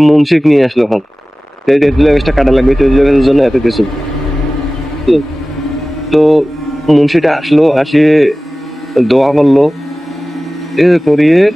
মুন্সিক নিয়ে আসলো এখন। তেঁতুলিয়া গাছটা কাটা লাগবে তেঁতুলিয়া গাছের জন্য এত কিছু। তো- তো মুন্সিটা আসলো আসিয়ে দোয়া করল, এ করিয়ে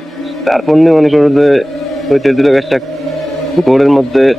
তারপর নিয়ে মনে করো যে ওই তেঁতুলিয়া গাছটা ঘোরের মধ্যে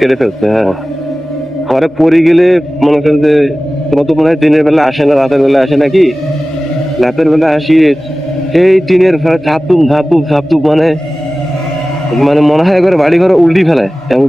কেটে ফেলছে হ্যাঁ। ঘরে পড়ে গেলে মনে করো যে তোমার তো মনে হয় দিনের বেলা আসে না, রাতের বেলা আসে নাকি? রাতের বেলা আসি এই টিনের ঘরে ধাপুক ধাপুক ধাপুক মানে মানে মনে হয় করে বাড়ি ঘরে উল্টি ফেলায় এমন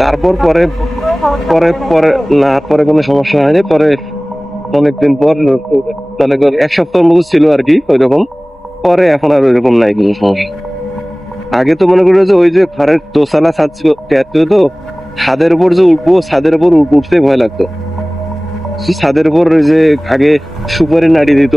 তারপর পরে পরে পরে না পরে কোনো সমস্যা হয়নি পরে অনেকদিন পর মানে এক সপ্তাহ মতো ছিল আর কি ওই রকম পরে এখন আর ওইরকম নাই কোনো সমস্যা। আগে তো মনে করো যে ওই যে ঘরের দোসালা ছাদ তো ছাদের উপর যে উঠবো ছাদের উপর উঠতে ভয় লাগতো। ছাদের উপর ওই যে আগে সুপারি নাড়ি দিত,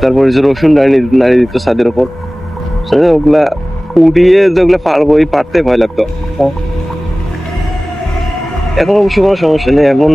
তারপর যে রসুন নাড়ি নাড়ি দিত ছাদের উপর। ওগুলা উঠিয়ে যেগুলা পারব ওই পারতে ভয় লাগতো। এখন অবশ্য কোনো সমস্যা নেই, এখন